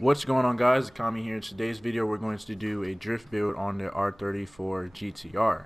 What's going on guys, Kami here. In today's video we're going to do a drift build on the R34 GTR.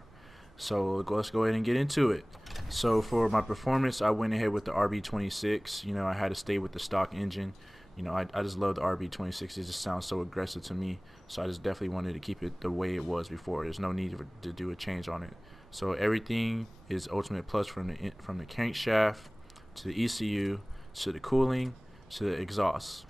So let's go ahead and get into it. So for my performance I went ahead with the RB26. You know I had to stay with the stock engine. You know I, I just love the RB26. It just sounds so aggressive to me. So I just definitely wanted to keep it the way it was before. There's no need to do a change on it. So everything is Ultimate Plus from the from the crankshaft to the ECU to the cooling to the exhaust.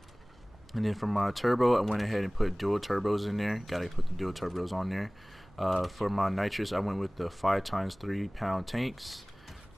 And then for my turbo, I went ahead and put dual turbos in there. Got to put the dual turbos on there. Uh, for my nitrous, I went with the 5 times 3 pound tanks.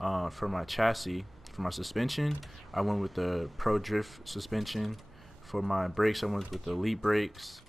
Uh, for my chassis, for my suspension, I went with the Pro Drift suspension. For my brakes, I went with the Elite brakes.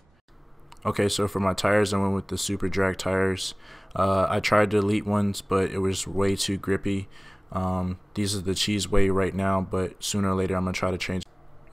Okay, so for my tires, I went with the Super Drag tires. Uh, I tried the Elite ones, but it was way too grippy. Um, these are the cheese way right now, but sooner or later I'm going to try to change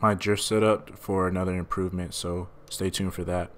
my drift setup for another improvement, so stay tuned for that.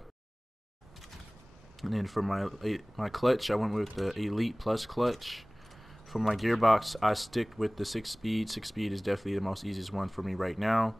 And then for my my clutch, I went with the Elite Plus clutch. For my gearbox, I stick with the six speed. Six speed is definitely the most easiest one for me right now.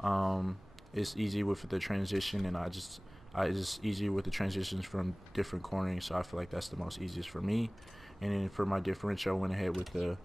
Um, it's easy with the transition, and I just I just easy with the transitions from different cornering, so I feel like that's the most easiest for me. And then for my differential, I went ahead with the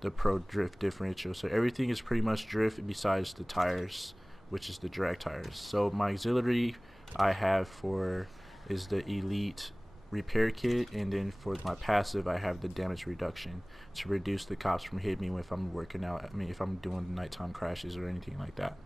the Pro Drift differential. So everything is pretty much drift besides the tires, which is the drag tires. So my auxiliary I have for is the Elite repair kit and then for my passive I have the damage reduction to reduce the cops from hitting me if I'm working out I mean if I'm doing nighttime crashes or anything like that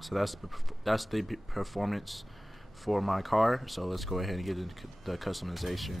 so that's that's the performance for my car so let's go ahead and get into the customization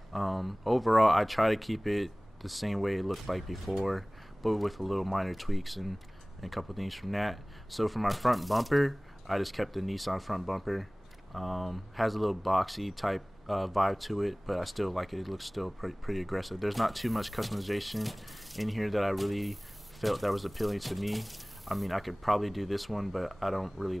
um, overall I try to keep it the same way it looked like before, but with a little minor tweaks and, and a couple things from that. So for my front bumper, I just kept the Nissan front bumper. Um, has a little boxy type uh, vibe to it, but I still like it. It looks still pretty, pretty aggressive. There's not too much customization in here that I really felt that was appealing to me. I mean, I could probably do this one, but I don't really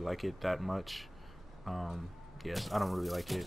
like it that much. Um, yes, I don't really like it.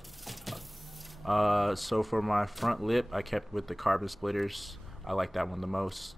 Uh, so for my front lip, I kept with the carbon splitters. I like that one the most.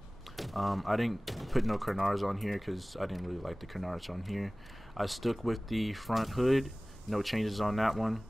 Um, I didn't put no canards on here because I didn't really like the canards on here. I stuck with the front hood. No changes on that one.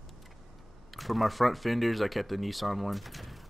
For my front fenders, I kept the Nissan one.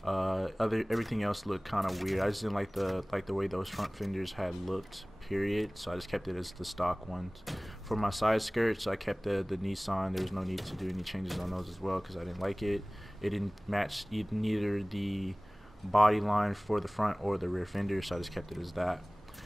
Uh, other everything else looked kind of weird. I just didn't like the like the way those front fenders had looked. Period. So I just kept it as the stock ones. For my side skirts, I kept the the Nissan. There was no need to do any changes on those as well because I didn't like it. It didn't match neither the body line for the front or the rear fenders, so I just kept it as that.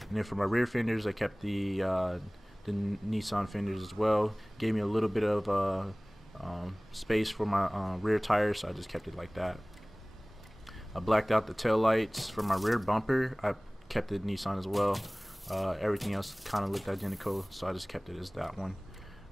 And then for my rear fenders, I kept the uh, the Nissan fenders as well. Gave me a little bit of uh, um, space for my uh, rear tires, so I just kept it like that. I blacked out the tail lights for my rear bumper. I kept the Nissan as well. Uh, everything else kind of looked identical, so I just kept it as that one.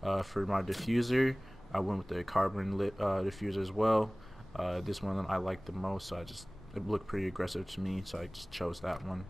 Uh, for my diffuser, I went with the carbon lit uh, diffuser as well. Uh, this one I like the most, so I just it looked pretty aggressive to me, so I just chose that one.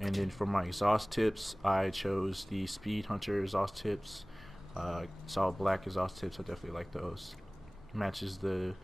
And then for my exhaust tips, I chose the Speed Hunter exhaust tips. Uh, solid black exhaust tips, I definitely like those. Matches the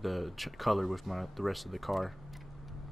the color with my the rest of the car.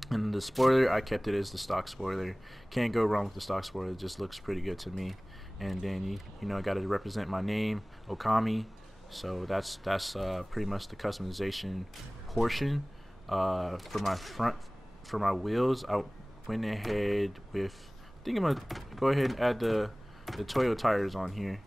And the spoiler, I kept it as the stock spoiler. Can't go wrong with the stock spoiler. It just looks pretty good to me. And then you, you know I got to represent my name, Okami. So that's that's uh, pretty much the customization portion. Uh, for my front, for my wheels, I went ahead with. I think I'm gonna go ahead and add the the Toyo tires on here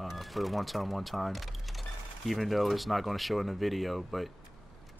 uh, for the one time, one time. Even though it's not going to show in the video, but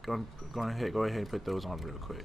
go go ahead, go ahead and put those on real quick.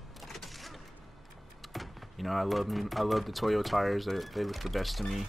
You know, I love me, I love the Toyo tires. They, they look the best to me.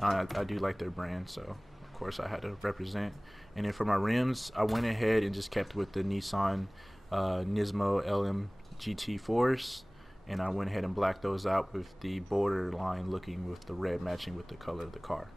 I, I do like their brand, so of course I had to represent. And then for my rims, I went ahead and just kept with the Nissan uh, Nismo LM GT4s and I went ahead and blacked those out with the borderline looking with the red matching with the color of the car.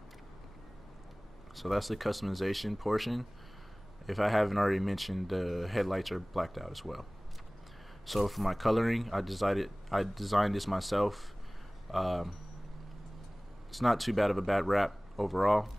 So that's the customization portion. If I haven't already mentioned, the headlights are blacked out as well. So for my coloring, I decided I designed this myself. Um, it's not too bad of a bad wrap overall.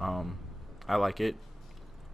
Um, I like it.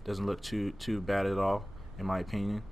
Doesn't look too too bad at all, in my opinion.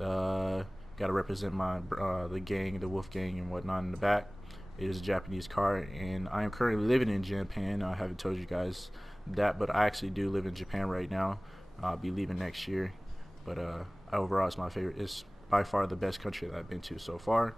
Uh, Got to represent my uh, the gang, the Wolf Gang, and whatnot in the back. It is a Japanese car, and I am currently living in Japan. I haven't told you guys that, but I actually do live in Japan right now. I'll be leaving next year, but uh, overall, it's my favorite. It's by far the best country that I've been to so far.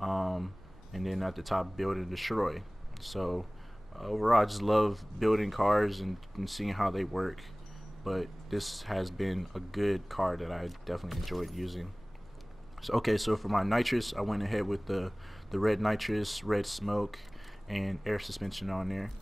Um, and then at the top, build and destroy. So uh, overall, I just love building cars and, and seeing how they work. But this has been a good car that I definitely enjoyed using. So, okay, so for my nitrous, I went ahead with the the red nitrous, red smoke, and air suspension on there.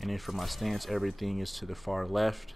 And then for my stance, everything is to the far left.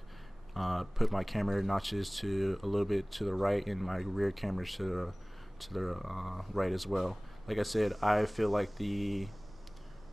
Uh, put my camber notches to a little bit to the right, and my rear camber to the to the uh, right as well. Like I said, I feel like the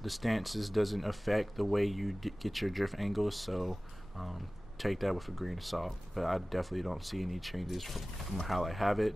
the stances doesn't affect the way you get your drift angles, so um, take that with a grain of salt. But I definitely don't see any changes from, from how I have it,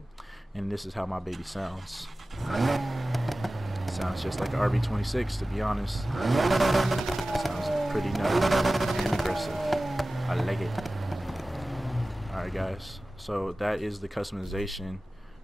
and this is how my baby sounds. Sounds just like an RB26, to be honest. Sounds pretty nutty and aggressive. I like it. Alright guys, so that is the customization.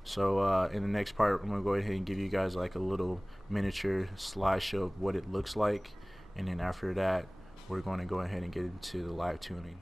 So uh, in the next part, I'm going to go ahead and give you guys like a little miniature slideshow of what it looks like. And then after that, we're going to go ahead and get into the live tuning.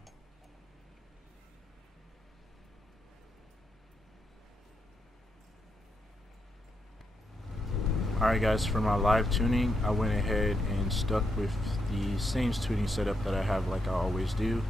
Alright guys, for my live tuning, I went ahead and stuck with the same tuning setup that I have like I always do.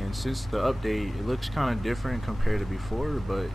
And since the update, it looks kind of different compared to before, but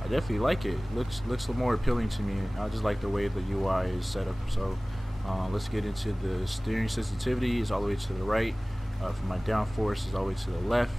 I definitely like it. it. Looks looks more appealing to me. I just like the way the UI is set up. So uh, let's get into the steering sensitivity is all the way to the right. Uh, for my downforce is all the way to the left.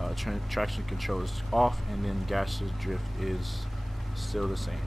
Uh, tra traction control is off, and then gas drift is still the same.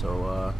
So uh,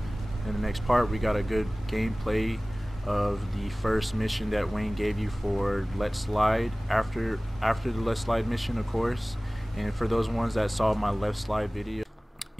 in the next part, we got a good gameplay of the first mission that Wayne gave you for Let's Slide. After after the Let's Slide mission, of course. And for those ones that saw my Let's Slide video,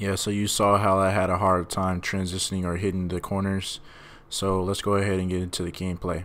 yeah, so you saw how I had a hard time transitioning or hitting the corners. So let's go ahead and get into the gameplay.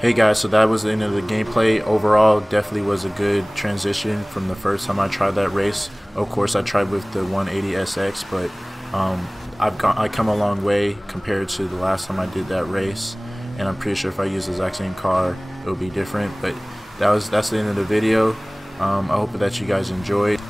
Hey guys, so that was the end of the gameplay. Overall, definitely was a good transition from the first time I tried that race. Of course, I tried with the 180SX, but um, I've gone, I come a long way compared to the last time I did that race. And I'm pretty sure if I use the exact same car, it would be different. But that was that's the end of the video. Um, I hope that you guys enjoyed.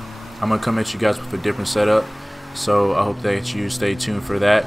I'm gonna come at you guys with a different setup, so I hope that you stay tuned for that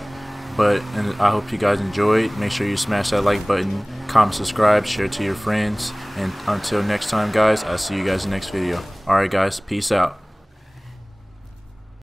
but and I hope you guys enjoyed. Make sure you smash that like button, comment, subscribe, share to your friends. And until next time, guys, I'll see you guys in the next video. Alright, guys, peace out.